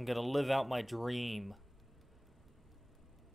I'm gonna live out my dream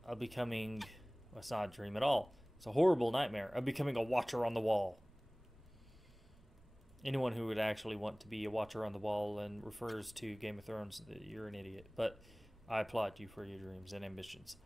of becoming. Well, it's not a dream at all. It's a horrible nightmare of becoming a watcher on the wall. Anyone who would actually want to be a watcher on the wall and refers to Game of Thrones, you're an idiot. But I applaud you for your dreams and ambitions.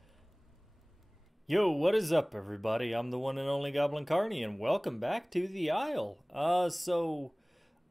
Yo, what is up, everybody? I'm the one and only Goblin Carny, and welcome back to the Isle. Uh, so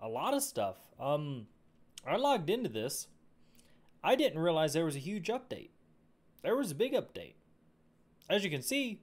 a lot of stuff. Um, I logged into this. I didn't realize there was a huge update. There was a big update. As you can see,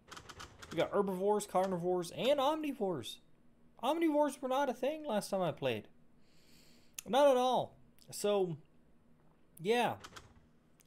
we got herbivores, carnivores, and omnivores. Omnivores were not a thing last time I played. Not at all. So, yeah.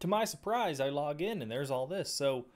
To my surprise, I log in and there's all this. So,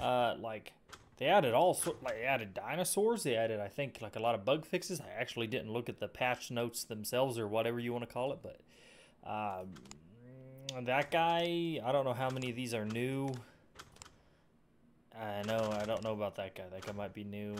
uh, like, they added all sort, like, they added dinosaurs. They added, I think, like a lot of bug fixes. I actually didn't look at the patch notes themselves or whatever you want to call it, but um, that guy, I don't know how many of these are new. I know, I don't know about that guy. That guy might be new.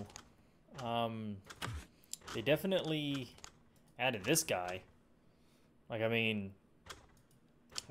Um, they definitely added this guy. Like, I mean,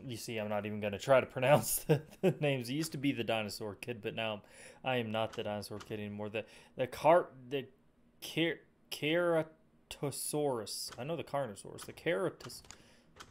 you see, I'm not even going to try to pronounce the, the, names. He used to be the dinosaur kid, but now I am not the dinosaur kid anymore. The the car the car, Ceratosaurus. I know the Carnosaurus. The Ceratos.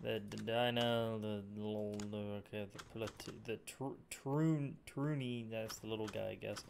The, the dino, the little, okay, the the tr truny. That's the little guy, I guess.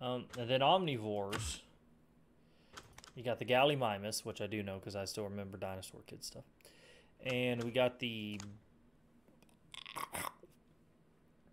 Um, and then omnivores. You got the Gallimimus, which I do know because I still remember Dinosaur Kid stuff. And we got the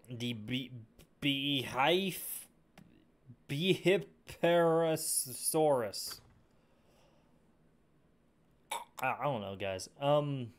the be beehive beehipperasaurus. I, I don't know, guys. Um,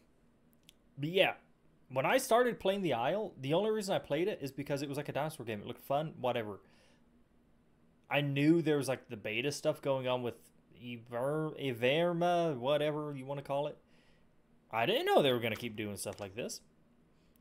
but yeah, when I started playing the Isle, the only reason I played it is because it was like a dinosaur game. It looked fun, whatever. I knew there was like the beta stuff going on with Ever, Everma, whatever you want to call it. I didn't know they were going to keep doing stuff like this.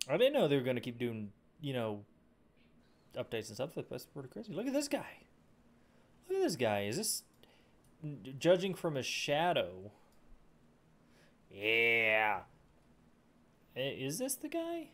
I didn't know they were going to keep doing, you know, updates and stuff. That's pretty crazy. Look at this guy. Look at this guy. Is this, judging from his shadow? Yeah. Is this the guy?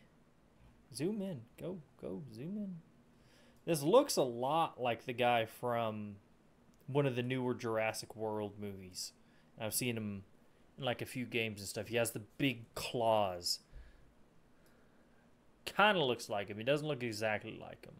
Zoom in. Go, go, zoom in. This looks a lot like the guy from one of the newer Jurassic World movies. I've seen him in like a few games and stuff. He has the big claws. Kind of looks like him. He doesn't look exactly like him.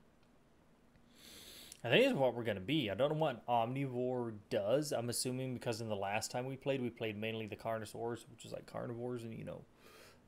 I think it's what we're going to be. I don't know what omnivore does. I'm assuming because in the last time we played, we played mainly the carnosaurs, which is like carnivores and, you know,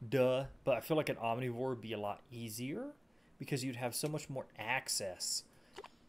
duh. But I feel like an omnivore would be a lot easier because you'd have so much more access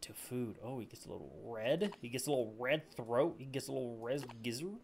to food. Oh, he gets a little red. He gets a little red throat. He gets a little red gizzard.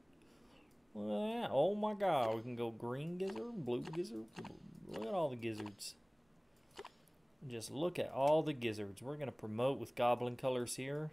Oh my god. We can go green gizzard, blue gizzard. Look at all the gizzards. Just look at all the gizzards. We're going to promote with goblin colors here.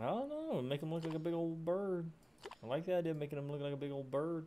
I don't know. Make them look like a big old bird. I like the idea of making them look like a big old bird.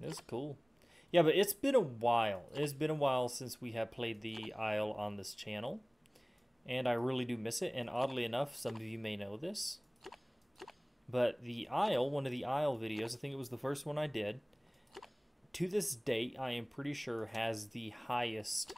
That's cool. Yeah, but it's been a while. It's been a while since we have played the Isle on this channel. And I really do miss it. And oddly enough, some of you may know this. But the Isle, one of the Isle videos, I think it was the first one I did. To this date, I am pretty sure has the highest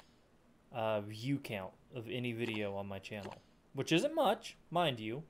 uh, view count of any video on my channel. Which isn't much, mind you.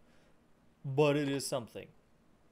But it is something.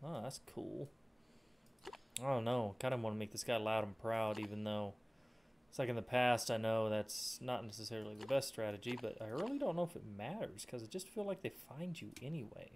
Oh, that's cool. I don't know. Kind of want to make this guy loud and proud, even though it's like in the past, I know that's not necessarily the best strategy, but I really don't know if it matters because I just feel like they find you anyway.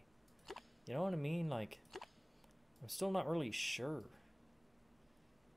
You know what I mean? Like, I'm still not really sure.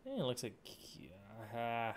And it looks like... Uh,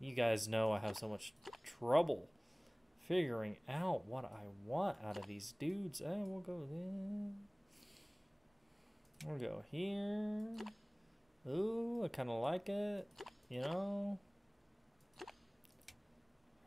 you guys know I have so much trouble figuring out what I want out of these dudes. And eh, we'll go there. We'll go here. Ooh, I kind of like it. You know?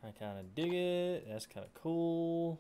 I kind of dig it. That's kind of cool.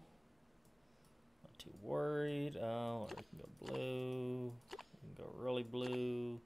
Not too worried. Oh, we can go blue. We can go really blue.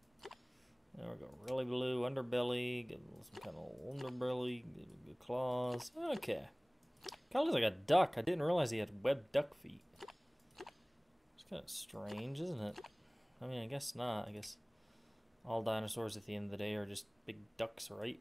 There we go, really blue underbelly. Get some kind of underbelly. Get claws. Okay. Kind of looks like a duck. I didn't realize he had webbed duck feet. It's kind of strange, isn't it? I mean, I guess not. I guess All dinosaurs at the end of the day are just big ducks, right?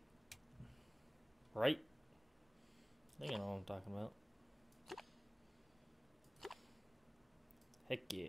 Right? I think I know what I'm talking about. Heck yeah.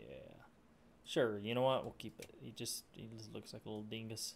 Sure, you know what? We'll keep it. He just he just looks like a little dingus.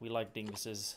We like dinguses.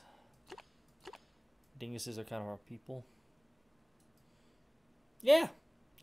Dinguses are kind of our people. Yeah.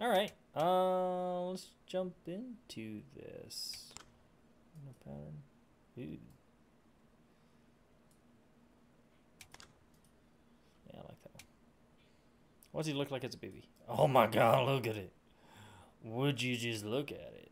All right. Uh, let's jump into this. Pattern. Ooh. Yeah, I like that one. What's he look like as a baby? Oh my god, look at it. Would you just look at it?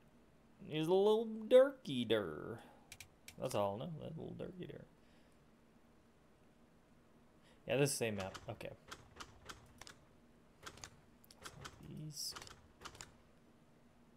He's a little dirky der. That's all, no? That little dirky der. Yeah, this is the same map. Okay. East.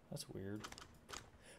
That's weird.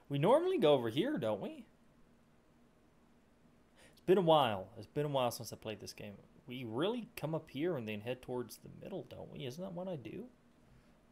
We normally go over here, don't we? It's been a while. It's been a while since I played this game. We really come up here and then head towards the middle, don't we? Isn't that what I do?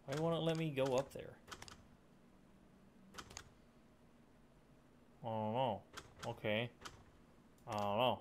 Why won't it let me go up there? I don't know. Okay. I don't know.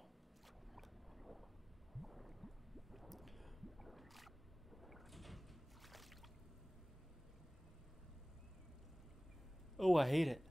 Oh, I hate it.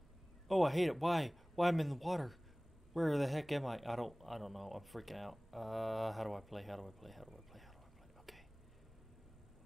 Oh, I hate it. Why? Why I'm in the water? Where the heck am I? I don't I don't know. I'm freaking out. Uh how do I play? How do I play? How do I play? How do I play? Okay.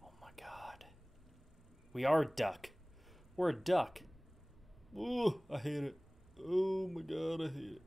Oh my god. We are a duck. We're a duck. Ooh, I hate it. Oh my god, I hate it.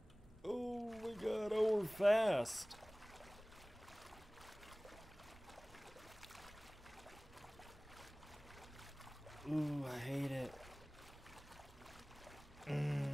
Oh my god, oh we're fast. Ooh, I hate it. Mm.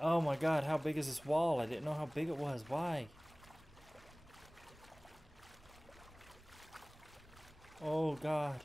Oh my god, how big is this wall? I didn't know how big it was. Why? Oh god.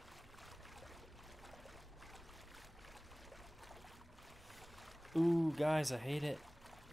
Ooh, guys, I hate it.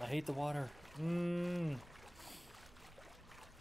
I hate the water. Mmm.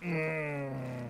Mmm.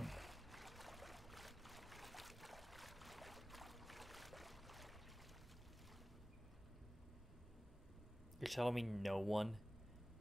Telling me no one,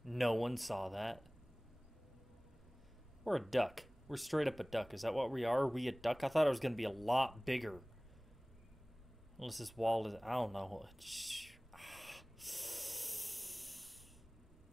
no one saw that? We're a duck. We're straight up a duck. Is that what we are? Are we a duck? I thought it was going to be a lot bigger. Unless this wall is... I don't know.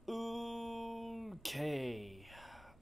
Okay.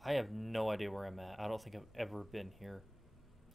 I have no idea where I'm at. I don't think I've ever been here.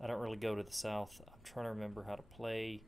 I don't really go to the south. I'm trying to remember how to play.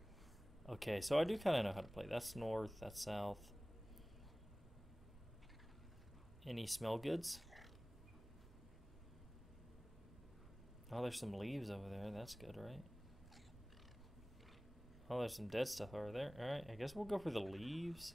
Okay, so I do kind of know how to play. That's north, that's south. Any smell goods? Oh, there's some leaves over there. That's good, right? Oh, there's some dead stuff over there. Alright, I guess we'll go for the leaves.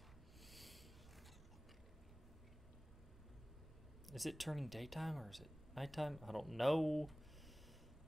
Is it turning daytime or is it nighttime? I don't know.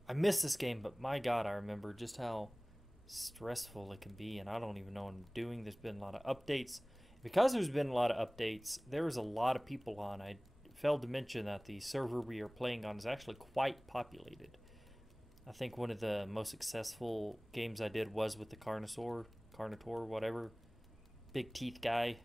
I missed this game, but my god, I remember just how stressful it can be, and I don't even know what I'm doing. There's been a lot of updates because there's been a lot of updates, there's a lot of people on. I failed to mention that the server we are playing on is actually quite populated. I think one of the most successful games I did was with the Carnosaur, Carnotaur, whatever, big teeth guy.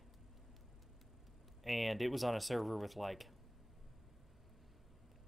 And it was on a server with like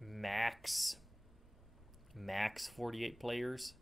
max max 48 players.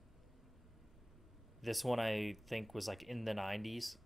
This one I think was like in the 90s.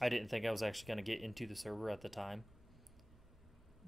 I didn't think I was actually going to get into the server at the time.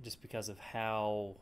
Just because of how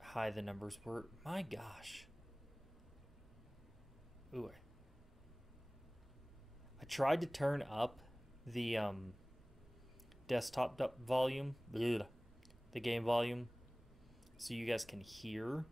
high the numbers were. My gosh. Ooh. I tried to turn up the um, desktop volume, bleh, the game volume, so you guys can hear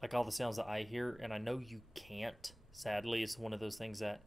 like all the sounds that I hear, and I know you can't. Sadly, it's one of those things that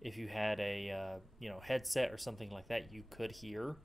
if you had a uh, you know headset or something like that, you could hear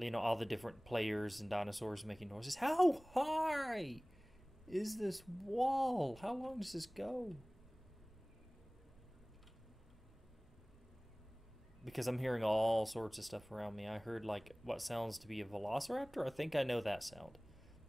you know all the different players and dinosaurs making noises. How high is this wall? How long does this go? Because I'm hearing all sorts of stuff around me. I heard like what sounds to be a velociraptor. I think I know that sound.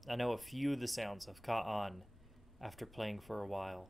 I know a few of the sounds I've caught on after playing for a while.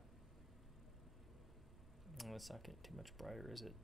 Oh, it's not getting too much brighter, is it?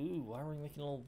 Ooh, why are we making little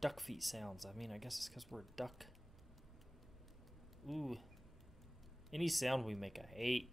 duck feet sounds? I mean, I guess it's because we're a duck. Ooh. Any sound we make, I hate.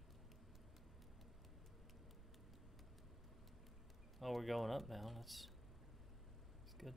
Oh, we're going up now. That's, that's good.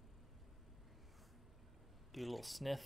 Do a little sniff.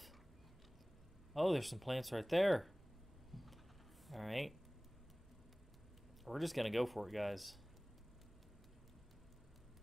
Oh, there's some plants right there. All right. We're just going to go for it, guys.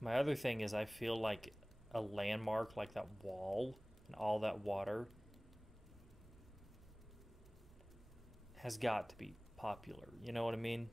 My other thing is I feel like a landmark like that wall and all that water has got to be popular. You know what I mean?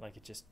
Like it just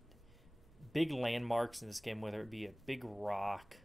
big landmarks in this game, whether it be a big rock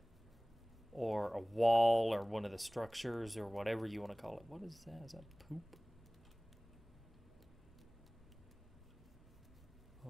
or a wall or one of the structures or whatever you want to call it. What is that? Is that poop?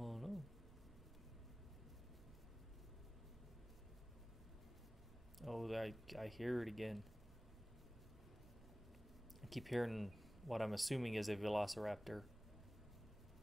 Oh no. Oh, I, I hear it again. I keep hearing what I'm assuming is a velociraptor.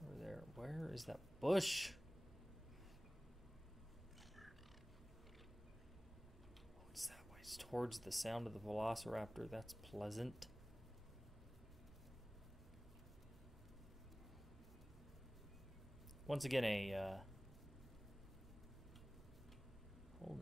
Over there. Where is that bush? Oh, What's that way? It's towards the sound of the velociraptor. That's pleasant. Once again, a uh,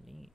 neat.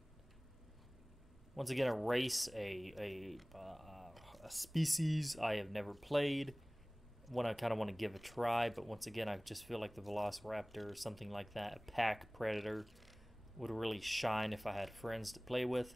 Once again, a race, a a, uh, a species I have never played. One I kind of want to give a try, but once again, I just feel like the Velociraptor or something like that, a pack predator, would really shine if I had friends to play with.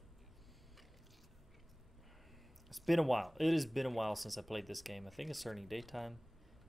It's been a while. It has been a while since I played this game. I think it's turning daytime.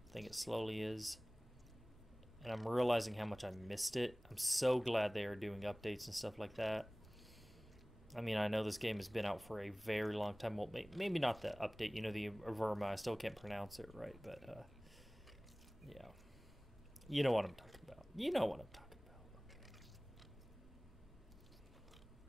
I think it slowly is and I'm realizing how much I missed it. I'm so glad they are doing updates and stuff like that. I mean, I know this game has been out for a very long time. Well, maybe not the update, you know, the Averma. I still can't pronounce it right, but uh, yeah. You know what I'm talking about. You know what I'm talking about.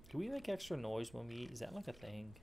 Do we make extra noise when we eat? Is that like a thing?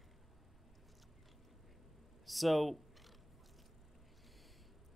So,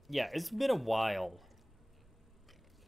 yeah, it's been a while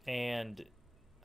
and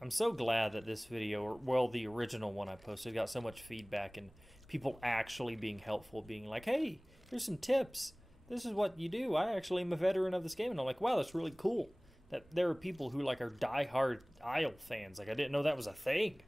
I'm so glad that this video, or well, the original one I posted, got so much feedback and people actually being helpful, being like, hey, here's some tips. This is what you do. I actually am a veteran of this game. And I'm like, wow, that's really cool. That there are people who like are die-hard Isle fans. Like I didn't know that was a thing.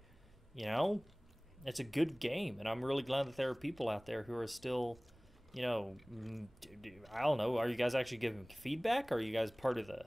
You know? It's a good game. And I'm really glad that there are people out there who are still, you know, mm, I don't know. Are you guys actually giving feedback? Are you guys part of the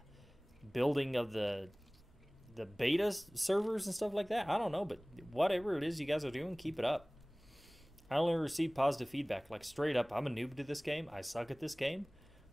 building of the the beta servers and stuff like that. I don't know, but whatever it is you guys are doing, keep it up. I only receive positive feedback. Like straight up, I'm a noob to this game. I suck at this game,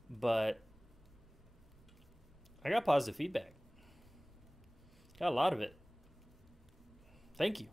but I got positive feedback. Got a lot of it. Thank you.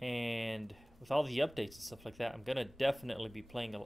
And with all the updates and stuff like that, I'm gonna definitely be playing a.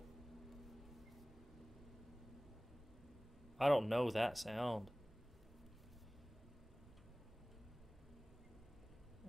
I don't know that sound.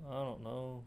I don't know.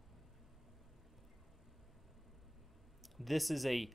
This is a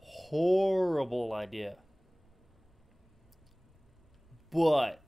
horrible idea. But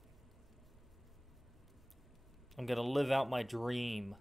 I'm going to live out my dream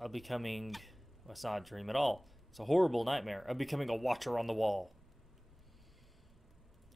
of becoming, well, it's not a dream at all. It's a horrible nightmare of becoming a watcher on the wall.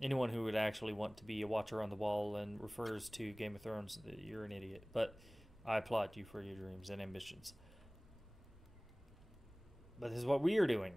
Anyone who would actually want to be a watcher on the wall and refers to Game of Thrones, you're an idiot. But I applaud you for your dreams and ambitions. But this is what we are doing.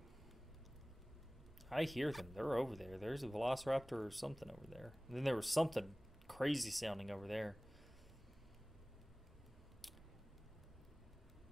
I hear them. They're over there. There's a velociraptor or something over there. And then there was something crazy sounding over there.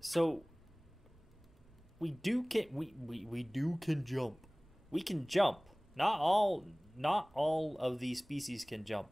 So we do can we, we, we do can jump. We can jump. Not all not all of these species can jump.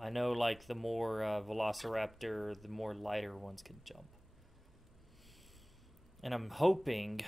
I know like the more uh, Velociraptor, the more lighter ones can jump. And I'm hoping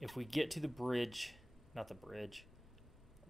if we get to the bridge, not the bridge,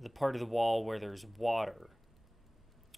the part of the wall where there's water,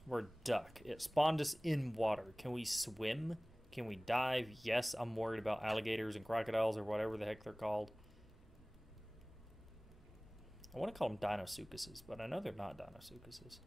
we're duck. It spawned us in water. Can we swim? Can we dive? Yes, I'm worried about alligators and crocodiles or whatever the heck they're called. I want to call them Deinosuchuses, but I know they're not Deinosuchuses.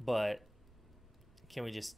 But Can we just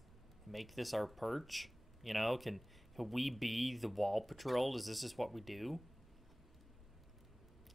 make this our perch? You know, can, can we be the wall patrol? Is this just what we do?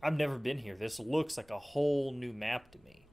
I've never been here. This looks like a whole new map to me.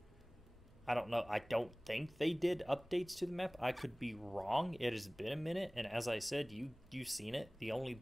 I don't know. I don't think they did updates to the map. I could be wrong. It has been a minute, and as I said, you you've seen it. The only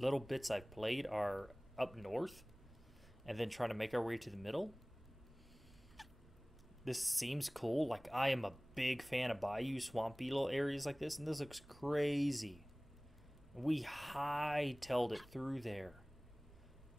little bits I've played are up north, and then trying to make our way to the middle. This seems cool. Like I am a big fan of bayou swampy little areas like this, and this looks crazy. We hightailed it through there,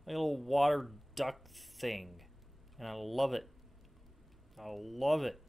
a little water duck thing, and I love it. I love it.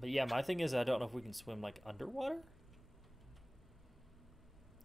But yeah, my thing is I don't know if we can swim like underwater.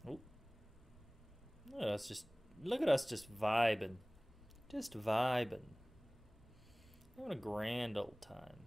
Oh. Look at us just look at us just vibing. Just vibing. Having a grand old time.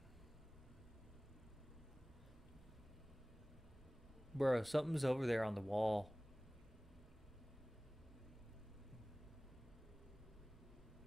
Bro, something's over there on the wall.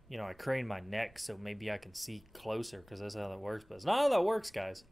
you know, I crane my neck so maybe I can see closer because that's how that works. But it's not how that works, guys.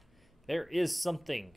There is something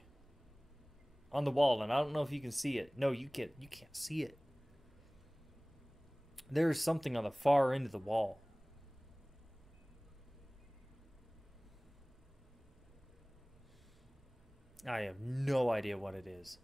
on the wall, and I don't know if you can see it. No, you can't. You can't see it. There is something on the far end of the wall. I have no idea what it is.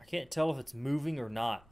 I can't tell if it's moving or not.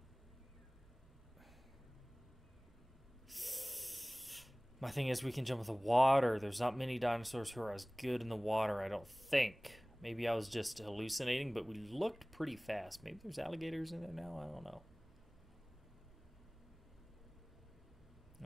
My thing is we can jump in the water. There's not many dinosaurs who are as good in the water, I don't think. Maybe I was just hallucinating, but we looked pretty fast. Maybe there's alligators in there now? I don't know.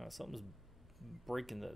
Oh, something's breaking the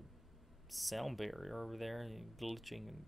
sound barrier over there, and glitching and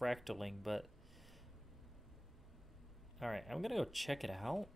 fractaling, but all right, I'm going to go check it out.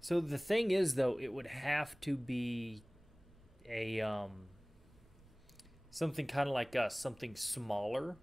So the thing is though, it would have to be a um something kind of like us, something smaller.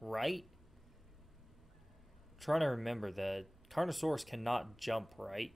Right? I'm trying to remember that Carnosaurus cannot jump, right?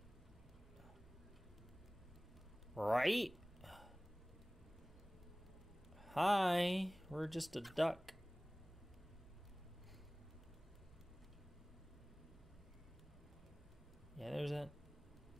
Right? Hi, we're just a duck. Yeah, there's that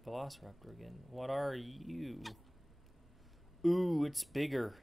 Velociraptor again. What are you? Ooh, it's bigger.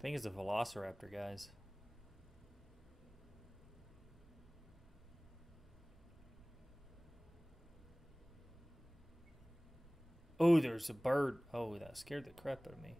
I think it's a Velociraptor, guys. Oh, there's a bird. Oh, that scared the crap out of me.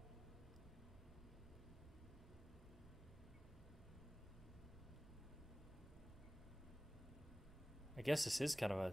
I guess this is kind of a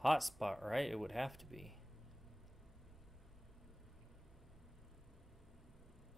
hot spot, right? It would have to be.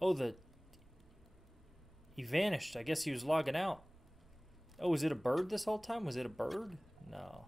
Oh, the... He vanished. I guess he was logging out. Oh, was it a bird this whole time? Was it a bird? No.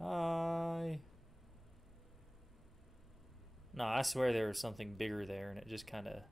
Hi. No, I swear there was something bigger there and it just kind of...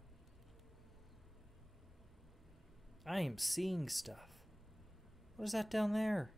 I am seeing stuff. What is that down there?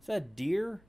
Is that a deer?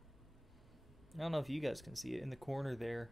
I don't know if you guys can see it in the corner there.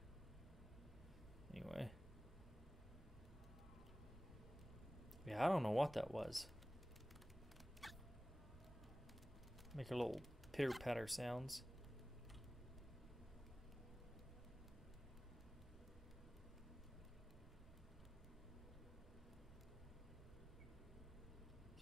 Anyway. Yeah, I don't know what that was. Make a little pitter patter sounds.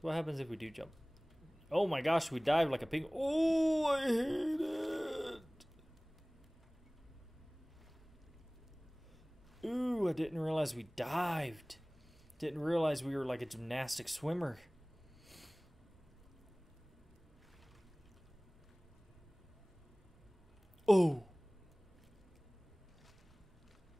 So what happens if we do jump? Oh my gosh, we dive like a pig. Oh, I hate it. Ooh, I didn't realize we dived. Didn't realize we were like a gymnastic swimmer. Oh.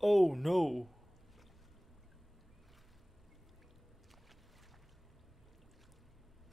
Oh no.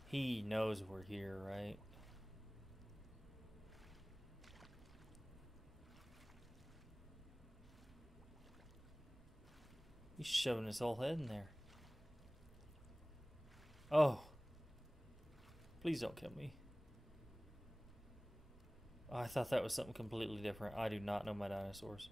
He knows we're here, right? He's shoving his whole head in there. Oh. Please don't kill me. Oh, I thought that was something completely different. I do not know my dinosaurs.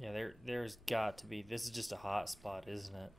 Yeah, there there's got to be. This is just a hot spot, isn't it?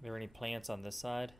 Are there any plants on this side?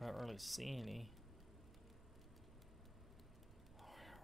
I don't really see any.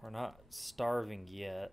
We're not starving yet.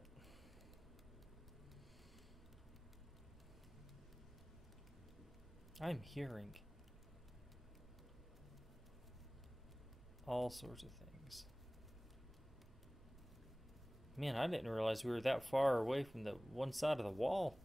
I'm hearing all sorts of things. Man, I didn't realize we were that far away from the one side of the wall.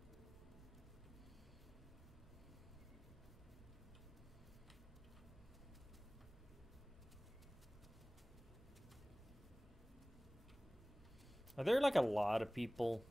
Are there like a lot of people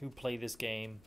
who play this game,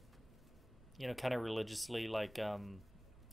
you know, kind of religiously, like, um,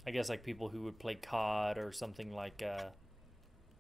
I guess like people who would play COD or something like uh,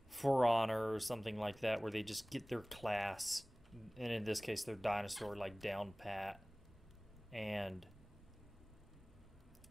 For Honor or something like that, where they just get their class, and in this case, their dinosaur, like down pat, and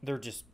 they're just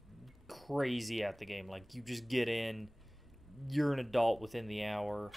crazy at the game. Like, you just get in, you're an adult within the hour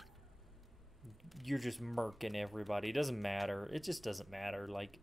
you're just murking everybody. It doesn't matter. It just doesn't matter. Like,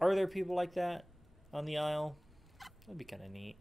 are there people like that on the Isle? That'd be kind of neat.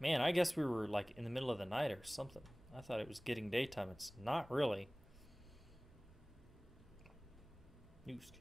Man, I guess we were like in the middle of the night or something. I thought it was getting daytime. It's not really. Excuse me.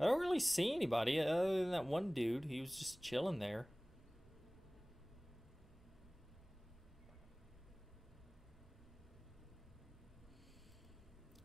I don't really see anybody other than that one dude. He was just chilling there.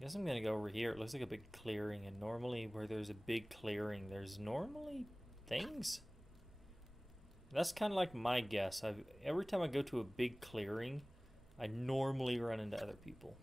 guess I'm gonna go over here. It looks like a big clearing, and normally where there's a big clearing, there's normally things. That's kind of like my guess. I've, every time I go to a big clearing, I normally run into other people.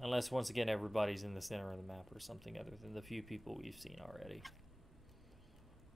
Unless, once again, everybody's in the center of the map or something other than the few people we've seen already.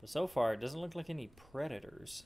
But so far, it doesn't look like any predators.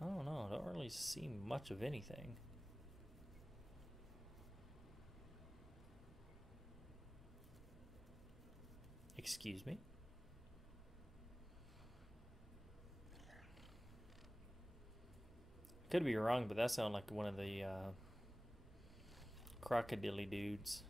I don't know. I don't really see much of anything. Excuse me? Could be wrong, but that sounded like one of the uh, crocodile dudes.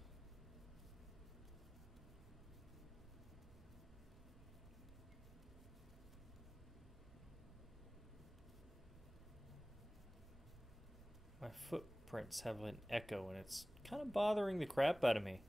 My footprints have an echo and it's kind of bothering the crap out of me.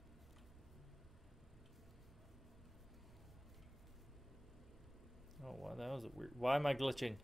Oh, that was a weird... Why am I glitching?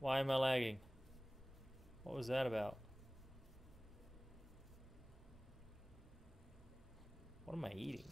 Why am I lagging? What was that about? What am I eating?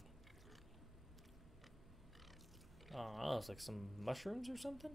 Oh, it's like some mushrooms or something?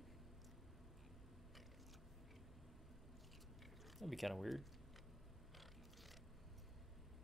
That'd be kind of weird.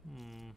Hmm.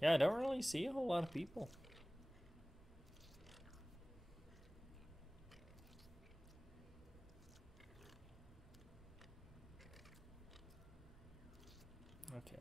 Yeah, I don't really see a whole lot of people. Okay.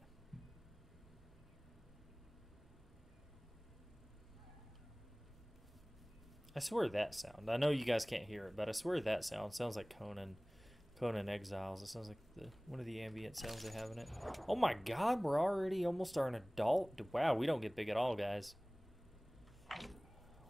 I swear that sound. I know you guys can't hear it, but I swear that sound sounds like Conan. Conan Exiles. It sounds like the one of the ambient sounds they have in it. Oh my god, we're already almost an adult. Wow, we don't get big at all, guys.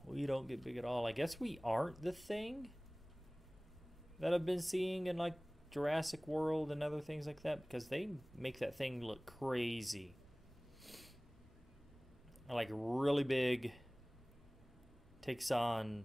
We don't get big at all. I guess we aren't the thing that I've been seeing in like Jurassic World and other things like that because they make that thing look crazy. Like really big takes on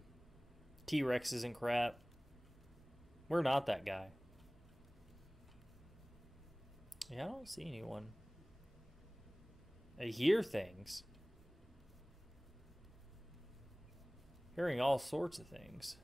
T Rexes and crap. We're not that guy. Yeah, I don't see anyone. I hear things. Hearing all sorts of things.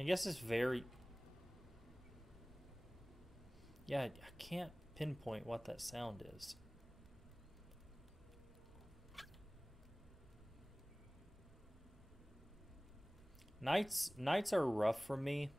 I guess it's very... Yeah, I can't pinpoint what that sound is. Nights nights are rough for me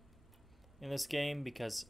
in this game because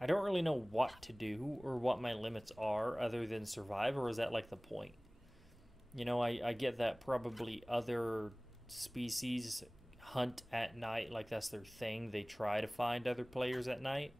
I don't really know what to do or what my limits are other than survive, or is that like the point? You know, I, I get that probably other species hunt at night, like that's their thing. They try to find other players at night.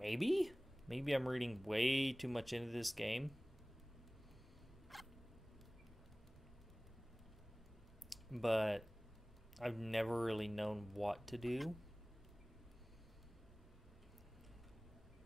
Maybe? Maybe I'm reading way too much into this game. But I've never really known what to do.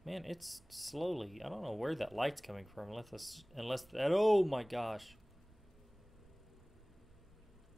Man, it's slowly. I don't know where that light's coming from. Unless, unless that. Oh my gosh!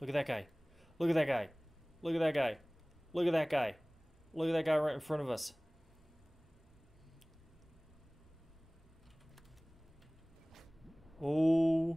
Look at that guy. Look at that guy. Look at that guy. Look at that guy. Look at that guy right in front of us. Oh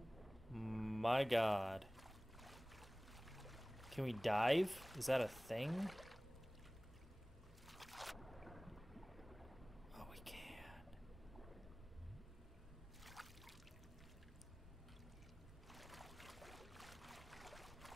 my god. Can we dive? Is that a thing? Oh, we can.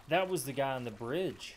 That was the guy on the bridge.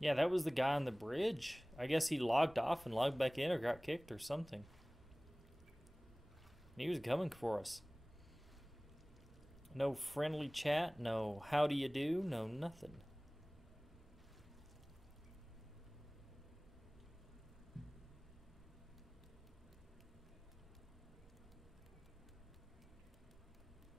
Yeah, that was the guy on the bridge. I guess he logged off and logged back in or got kicked or something. He was coming for us. No friendly chat, no how do you do, no nothing.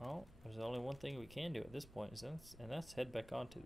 Well, there's only one thing we can do at this point, and that's head back onto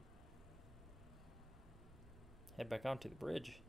head back onto the bridge.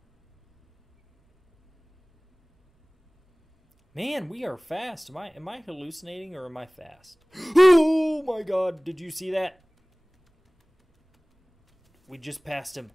Man, we are fast. Am I am I hallucinating or am I fast? oh my god, did you see that? We just passed him.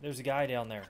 There's a guy down there.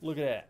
Look at that.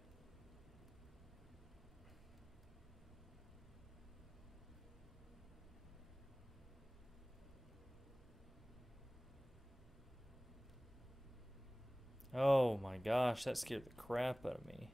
Oh my gosh, that scared the crap out of me.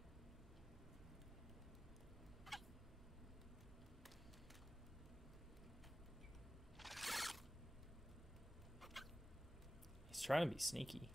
He's trying to be sneaky.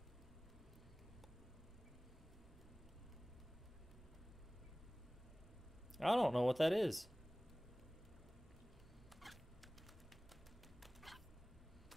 I don't know what that is.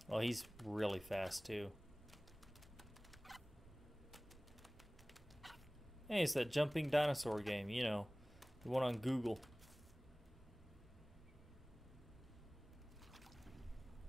Well, he's really fast too. Hey, it's that jumping dinosaur game, you know, the one on Google.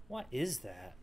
What is that?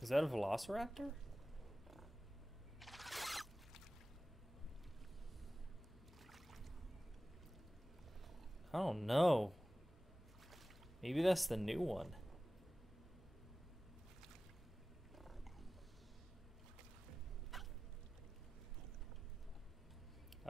Is that a velociraptor? I don't know. Maybe that's the new one.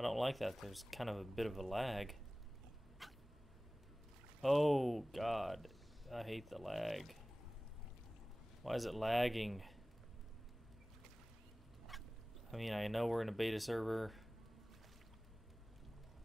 I don't like that. There's kind of a bit of a lag. Oh, God. I hate the lag. Why is it lagging? I mean, I know we're in a beta server.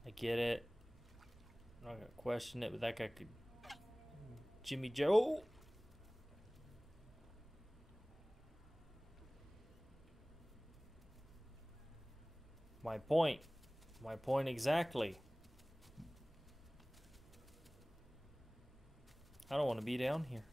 I get it. I'm not going to question it, but that guy could... Jimmy Joe! My point. My point exactly. I don't want to be down here.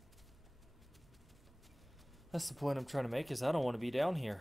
That's the point I'm trying to make is I don't want to be down here.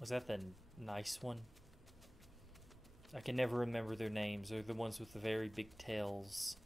Was that the nice one? I can never remember their names. They're the ones with the very big tails.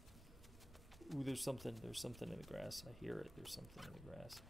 Ooh, there's something. There's something in the grass. I hear it. There's something in the grass.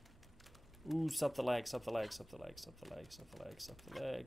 Ooh, stop the lag, stop the lag, stop the lag, stop the lag, stop the lag, stop the lag.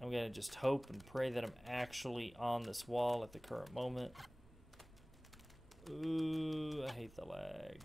I'm gonna just hope and pray that I'm actually on this wall at the current moment. Ooh, I hate the lag.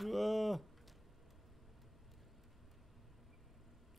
Uh,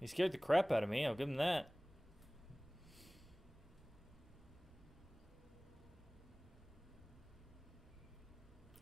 he scared the crap out of me. I'll give him that.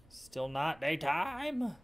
Still not daytime.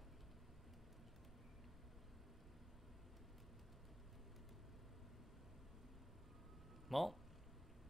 Well,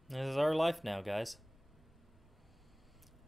this is our life now, guys.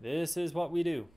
This is what we do.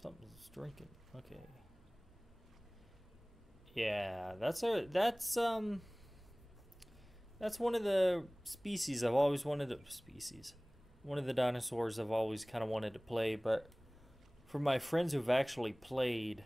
Something's drinking. Okay. Yeah, that's a that's um that's one of the species I've always wanted to species. One of the dinosaurs I've always kind of wanted to play, but for my friends who've actually played,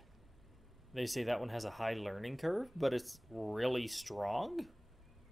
they say that one has a high learning curve, but it's really strong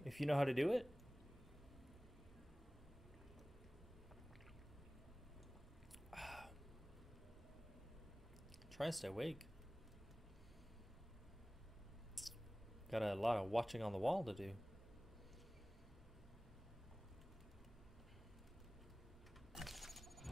if you know how to do it. Try stay awake. Got a lot of watching on the wall to do.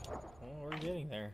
Well, we're getting there.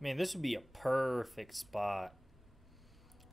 Man, this would be a perfect spot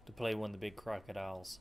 to play one of the big crocodiles.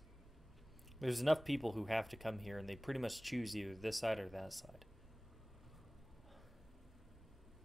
There's enough people who have to come here, and they pretty much choose either this side or that side.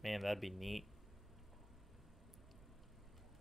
Man, that'd be neat.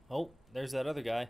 Oh, there's that other guy.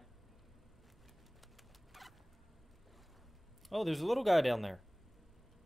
Oh, there's a little guy down there.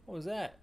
What was that?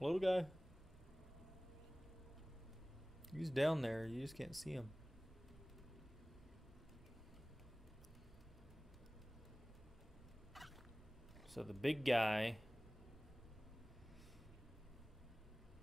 Little guy. He's down there. You just can't see him. So the big guy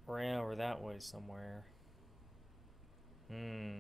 ran over that way somewhere. Hmm.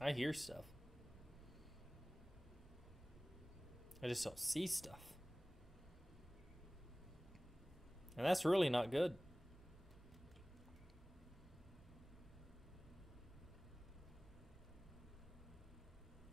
I hear stuff. I just don't see stuff. And that's really not good.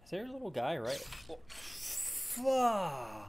Is there a little guy right? Oh,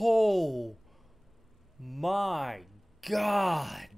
oh my god.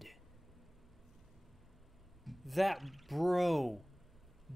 That bro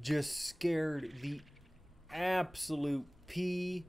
just scared the absolute pea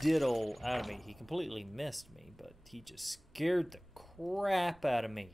diddle out of me. He completely missed me, but he just scared the crap out of me.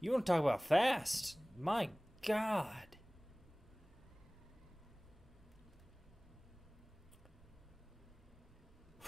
You want to talk about fast? My god.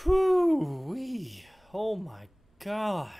Whew wee. Oh my god.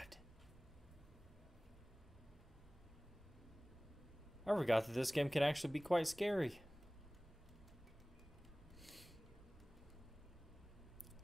I forgot that this game can actually be quite scary.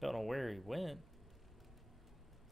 Don't know where he went.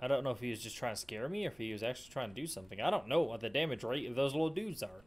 I don't know if he was just trying to scare me or if he was actually trying to do something. I don't know what the damage rate of those little dudes are.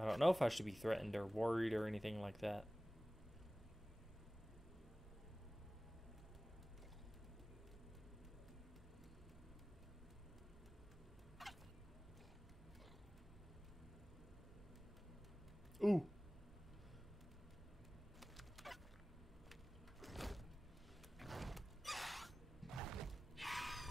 I don't know if I should be threatened or worried or anything like that. Ooh.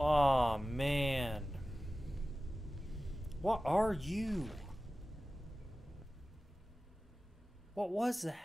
Oh man. What are you? What was that?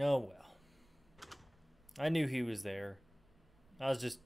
Oh well. I knew he was there. I was just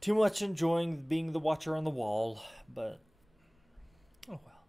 too much enjoying being the watcher on the wall, but oh well.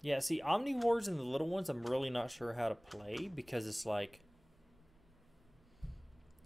Yeah, see, omnivores and the little ones, I'm really not sure how to play because it's like,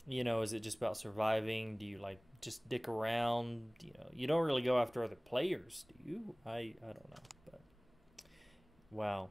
you know, is it just about surviving? Do you like just dick around? You know, you don't really go after other players, do you? I I don't know, but wow,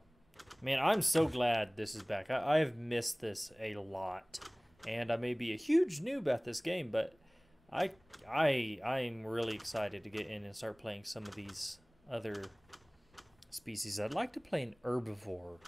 man, I'm so glad this is back. I, I've missed this a lot and I may be a huge noob at this game, but I I I'm really excited to get in and start playing some of these other species. I'd like to play an herbivore,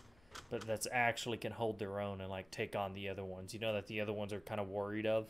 but that's actually can hold their own and like take on the other ones. You know that the other ones are kind of worried of.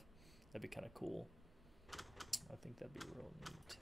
That'd be kind of cool. I think that'd be real neat.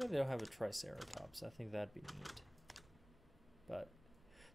Too they don't have a Triceratops. I think that'd be neat. But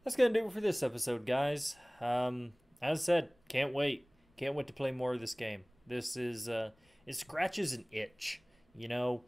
that's gonna do it for this episode, guys. Um, as I said, can't wait. Can't wait to play more of this game. This is uh, it scratches an itch. You know,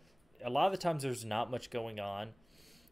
a lot of the times there's not much going on,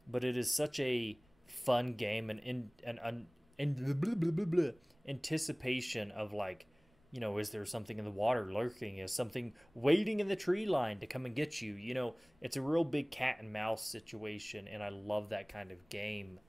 but it is such a fun game and in and an and anticipation of like, you know, is there something in the water lurking? Is something waiting in the tree line to come and get you? You know, it's a real big cat and mouse situation, and I love that kind of game.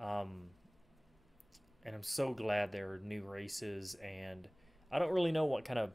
Um, and I'm so glad there are new races. And I don't really know what kind of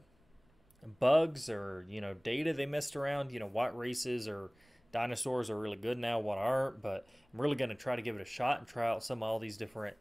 bugs or you know data they messed around. You know what races or dinosaurs are really good now, what aren't. But I'm really going to try to give it a shot and try out some of all these different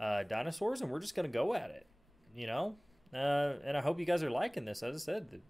uh, dinosaurs, and we're just going to go at it. You know, uh, and I hope you guys are liking this. As I said,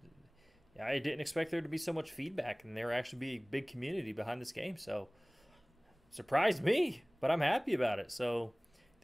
I didn't expect there to be so much feedback, and there actually be a big community behind this game. So surprised me, but I'm happy about it. So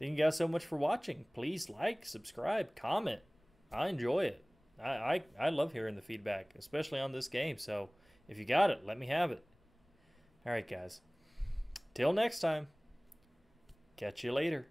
Thank you guys so much for watching. Please like, subscribe, comment. I enjoy it. I, I, I love hearing the feedback, especially on this game. So if you got it, let me have it. All right, guys. Till next time. Catch you later.